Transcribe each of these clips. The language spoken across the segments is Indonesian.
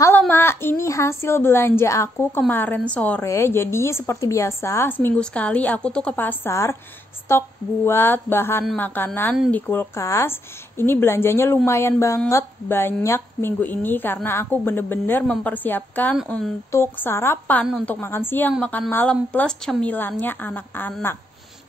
Halo Ma, ini hasil belanja aku kemarin sore. Jadi seperti biasa, seminggu sekali aku tuh ke pasar stok buat bahan makanan di kulkas. Ini belanjanya lumayan banget, banyak minggu ini karena aku bener-bener mempersiapkan untuk sarapan, untuk makan siang, makan malam plus cemilannya anak-anak.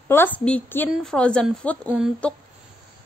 Plus bikin frozen food untuk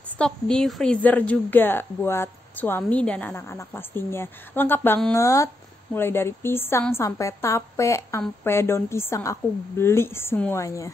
stok di freezer juga buat suami dan anak-anak pastinya. Lengkap banget, mulai dari pisang sampai tape, sampai daun pisang aku beli semuanya.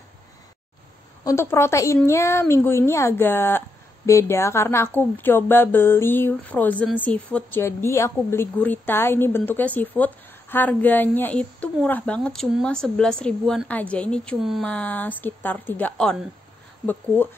Untuk proteinnya minggu ini agak beda karena aku coba beli frozen seafood. Jadi aku beli gurita, ini bentuknya seafood. Harganya itu murah banget, cuma 11 ribuan aja. Ini cuma sekitar 3 on beku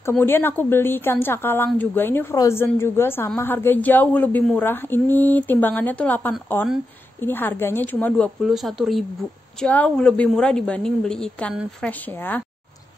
Kemudian aku beli ikan cakalang juga. Ini frozen juga sama harga jauh lebih murah. Ini timbangannya tuh 8 on. Ini harganya cuma 21.000. Jauh lebih murah dibanding beli ikan fresh ya.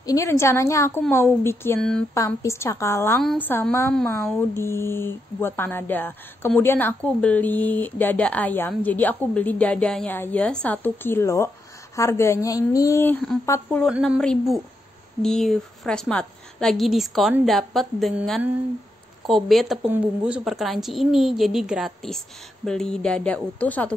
Ini rencananya aku mau bikin pampis cakalang sama mau dibuat panada. Kemudian aku beli dada ayam. Jadi aku beli dadanya aja 1 kilo. Harganya ini 46.000 di Freshmart lagi diskon dapat dengan Kobe tepung bumbu super crunchy ini jadi gratis. Beli dada utuh 1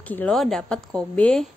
kilo dapat Kobe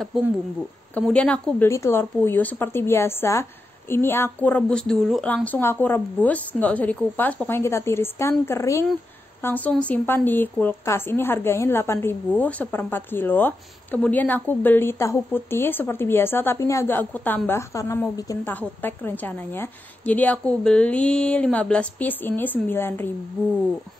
tepung bumbu. Kemudian aku beli telur puyuh seperti biasa. Ini aku rebus dulu langsung aku rebus nggak usah dikupas pokoknya kita tiriskan kering langsung simpan di kulkas. Ini harganya 8000 seperempat kilo. Kemudian aku beli tahu putih seperti biasa tapi ini agak aku tambah karena mau bikin tahu tek rencananya. Jadi aku beli 15 piece ini 9000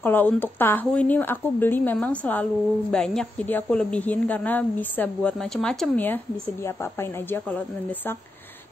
kalau untuk tahu ini aku beli memang selalu banyak jadi aku lebihin karena bisa buat macem-macem ya. Bisa diapa-apain aja kalau mendesak.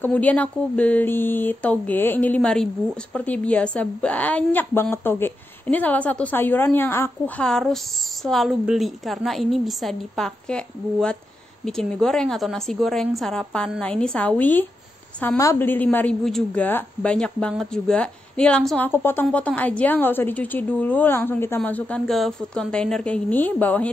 Kemudian aku beli toge ini 5000 seperti biasa banyak banget toge ini salah satu sayuran yang aku harus selalu beli karena ini bisa dipakai buat bikin mie goreng atau nasi goreng sarapan. Nah, ini sawi sama beli 5000 juga, banyak banget juga. Ini langsung aku potong-potong aja, nggak usah dicuci dulu, langsung kita masukkan ke food container kayak gini, bawahnya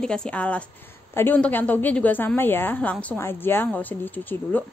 dikasih alas. Tadi untuk yang toge juga sama ya, langsung aja, nggak usah dicuci dulu.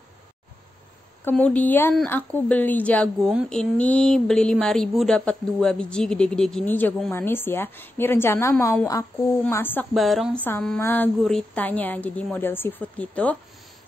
Kemudian aku beli jagung, ini beli 5000 dapat 2 biji gede-gede gini jagung manis ya. Ini rencana mau aku masak bareng sama guritanya, jadi model seafood gitu.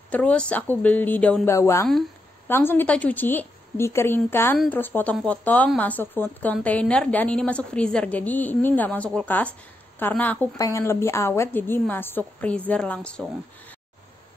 Terus aku beli daun bawang, langsung kita cuci, dikeringkan, terus potong-potong, masuk food container dan ini masuk freezer. Jadi ini nggak masuk kulkas karena aku pengen lebih awet jadi masuk freezer langsung.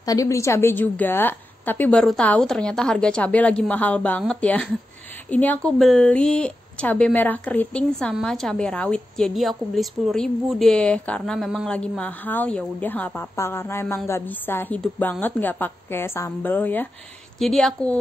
Tadi beli cabai juga, tapi baru tahu ternyata harga cabai lagi mahal banget ya. Ini aku beli cabai merah keriting sama cabai rawit. Jadi aku beli 10 ribu deh karena memang lagi mahal. Ya udah nggak apa-apa karena emang nggak bisa hidup banget nggak pakai sambel ya. Jadi aku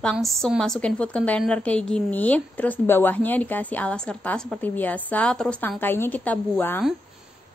langsung masukin food container kayak gini terus di bawahnya dikasih alas kertas seperti biasa terus tangkainya kita buang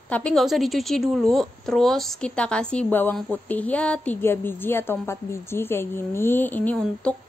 tapi nggak usah dicuci dulu. Terus kita kasih bawang putih ya 3 biji atau 4 biji kayak gini. Ini untuk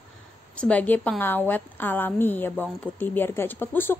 sebagai pengawet alami ya bawang putih biar gak cepet busuk.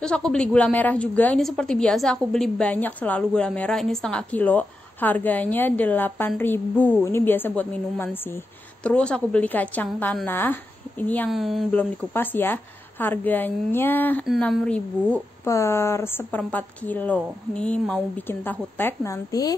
Terus aku beli gula merah juga. Ini seperti biasa aku beli banyak selalu gula merah. Ini setengah kilo. Harganya 8000 ini biasa buat minuman sih. Terus aku beli kacang tanah. Ini yang belum dikupas ya harganya 6000 per seperempat kilo. Ini mau bikin tahu tek nanti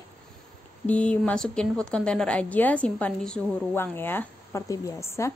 dimasukin food container aja simpan di suhu ruang ya seperti biasa.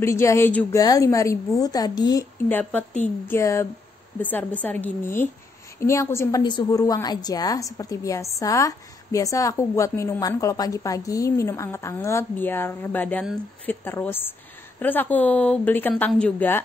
Beli jahe juga 5000 tadi dapat tiga besar-besar gini. Ini aku simpan di suhu ruang aja seperti biasa. Biasa aku buat minuman kalau pagi-pagi minum anget-anget biar badan fit terus. Terus aku beli kentang juga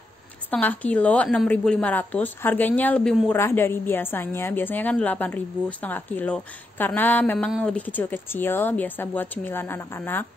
setengah kilo 6.500 harganya lebih murah dari biasanya. Biasanya kan 8.000 setengah kilo. Karena memang lebih kecil-kecil biasa buat cemilan anak-anak.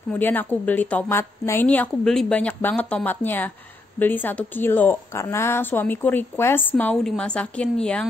Kemudian aku beli tomat. Nah ini aku beli banyak banget tomatnya. Beli satu kilo. Karena suamiku request mau dimasakin yang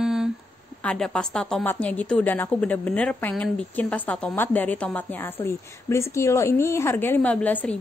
ada pasta tomatnya gitu dan aku bener-bener pengen bikin pasta tomat dari tomatnya asli. Beli sekilo ini harga 15.000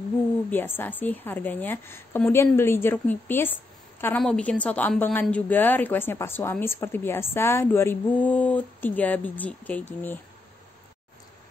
biasa sih harganya. Kemudian beli jeruk nipis karena mau bikin soto ambengan juga requestnya pas suami seperti biasa 2003 biji kayak gini.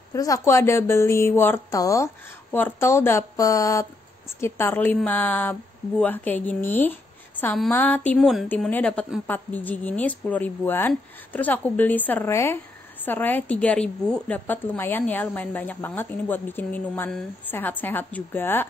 Terus aku ada beli wortel. Wortel dapat sekitar 5 buah kayak gini sama timun. Timunnya dapat 4 biji gini 10 ribuan. Terus aku beli serai. Serai 3000 dapat lumayan ya lumayan banyak banget. Ini buat bikin minuman sehat-sehat juga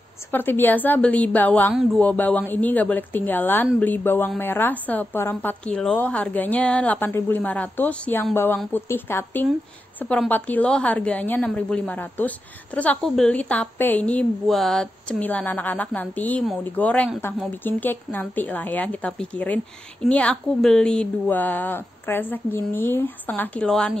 seperti biasa beli bawang, dua bawang ini gak boleh ketinggalan. Beli bawang merah seperempat kilo, harganya 8.500. Yang bawang putih cutting seperempat kilo, harganya 6.500. Terus aku beli tape, ini buat cemilan anak-anak nanti mau digoreng, entah mau bikin cake nanti lah ya kita pikirin. Ini aku beli dua kresek gini setengah kiloan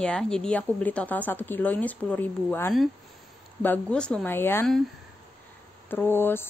ya. Jadi aku beli total satu kilo ini 10 ribuan. Bagus lumayan terus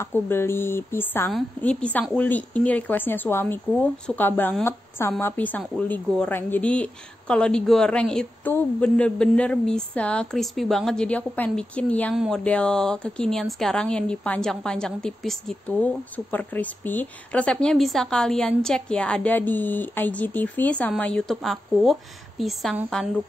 aku beli pisang. Ini pisang uli. Ini requestnya suamiku. Suka banget sama pisang uli goreng. Jadi kalau digoreng itu bener-bener bisa crispy banget. Jadi aku pengen bikin yang model kekinian sekarang yang dipanjang-panjang tipis gitu. Super crispy. Resepnya bisa kalian cek ya. Ada di IGTV sama YouTube aku. Pisang tanduk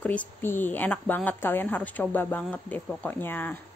crispy. Enak banget. Kalian harus coba banget deh pokoknya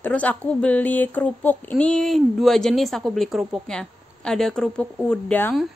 Terus aku beli kerupuk. Ini dua jenis aku beli kerupuknya. Ada kerupuk udang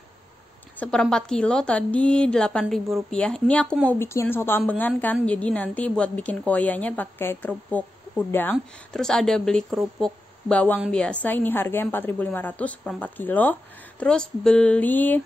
seperempat kilo tadi delapan ribu rupiah. Ini aku mau bikin soto ambengan kan, jadi nanti buat bikin koyanya pakai kerupuk udang. Terus ada beli kerupuk bawang biasa, ini harganya 4.500 seperempat kilo. Terus beli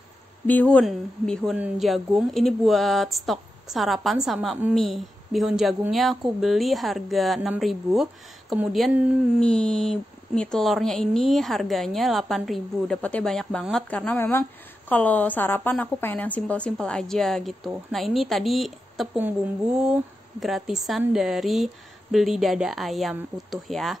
bihun, bihun jagung. Ini buat stok sarapan sama mie bihun jagungnya aku beli harga 6000 kemudian mie mie telurnya ini harganya 8000 dapatnya banyak banget karena memang kalau sarapan aku pengen yang simple-simple aja gitu. Nah ini tadi tepung bumbu gratisan dari beli dada ayam utuh ya.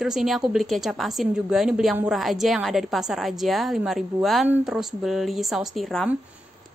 Terus ini aku beli kecap asin juga, ini beli yang murah aja yang ada di pasar aja, 5 ribuan. Terus beli saus tiram,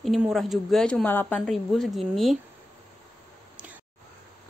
ini murah juga, cuma 8 ribu segini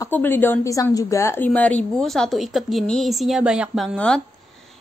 aku beli daun pisang juga 5000 satu ikat gini isinya banyak banget.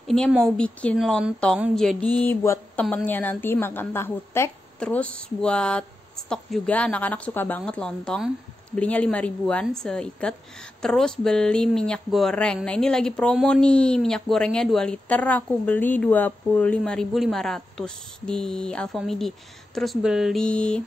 Ini mau bikin lontong jadi buat temennya nanti makan tahu tek terus buat stok juga. Anak-anak suka banget lontong belinya 5 ribuan seikat. Terus beli minyak goreng. Nah ini lagi promo nih minyak gorengnya 2 liter aku beli 25.500 di Alfamidi. Terus beli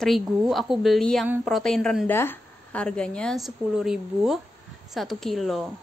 terigu aku beli yang protein rendah harganya 10.000 1 kilo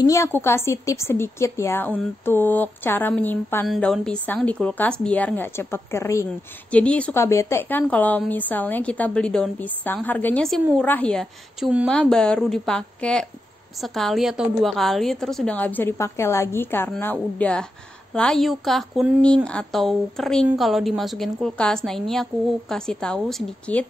ini aku kasih tips sedikit ya untuk cara menyimpan daun pisang di kulkas biar nggak cepet kering. Jadi suka bete kan kalau misalnya kita beli daun pisang, harganya sih murah ya, cuma baru dipakai sekali atau dua kali terus udah nggak bisa dipakai lagi karena udah layu kah kuning atau kering kalau dimasukin kulkas. Nah ini aku kasih tahu sedikit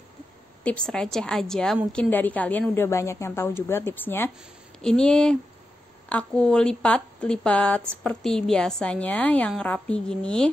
tips receh aja. Mungkin dari kalian udah banyak yang tahu juga tipsnya. Ini aku lipat lipat seperti biasanya yang rapi gini.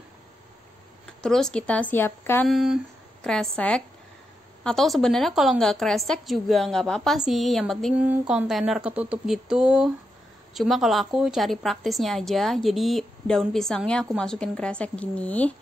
Terus kita siapkan kresek. Atau sebenarnya kalau nggak kresek juga nggak apa-apa sih. Yang penting kontainer ketutup gitu. Cuma kalau aku cari praktisnya aja. Jadi daun pisangnya aku masukin kresek gini.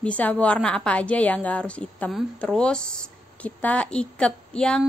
Bisa warna apa aja ya nggak harus hitam. Terus kita ikat yang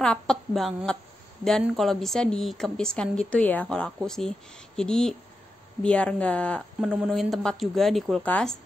rapet banget. Dan kalau bisa dikempiskan gitu ya kalau aku sih. Jadi biar nggak menu-menuin tempat juga di kulkas.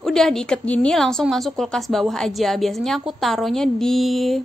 Udah diikat gini langsung masuk kulkas bawah aja. Biasanya aku taruhnya di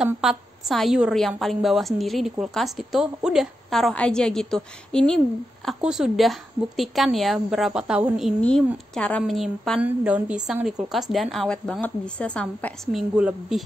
tempat sayur yang paling bawah sendiri di kulkas gitu udah taruh aja gitu. Ini aku sudah buktikan ya berapa tahun ini cara menyimpan daun pisang di kulkas dan awet banget bisa sampai seminggu lebih.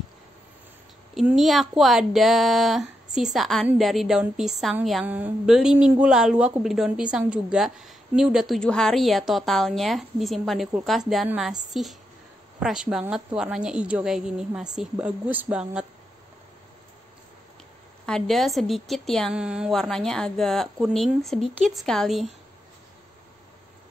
Ini aku ada sisaan dari daun pisang yang beli minggu lalu aku beli daun pisang juga. Ini udah tujuh hari ya totalnya disimpan di kulkas dan masih fresh banget warnanya hijau kayak gini masih bagus banget ada sedikit yang warnanya agak kuning sedikit sekali.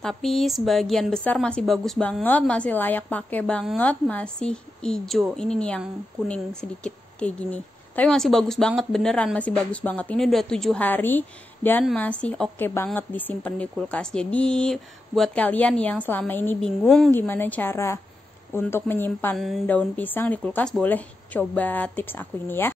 Tapi sebagian besar masih bagus banget masih layak pakai banget masih hijau. Ini nih yang kuning sedikit kayak gini. Tapi masih bagus banget beneran masih bagus banget. Ini udah tujuh hari dan masih oke okay banget disimpan di kulkas. Jadi buat kalian yang selama ini bingung gimana cara untuk menyimpan daun pisang di kulkas boleh coba tips aku ini ya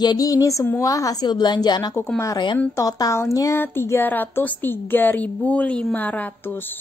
jadi ini semua hasil belanjaan aku kemarin totalnya 303.500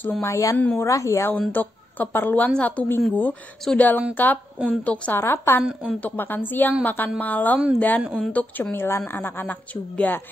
lumayan murah ya untuk keperluan satu minggu sudah lengkap untuk sarapan, untuk makan siang, makan malam, dan untuk cemilan anak-anak juga.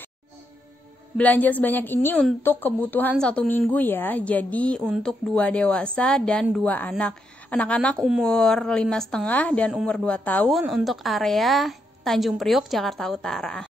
Belanja sebanyak ini untuk kebutuhan satu minggu ya, jadi untuk dua dewasa dan dua anak. Anak-anak umur lima setengah dan umur 2 tahun untuk area Tanjung Priok, Jakarta Utara.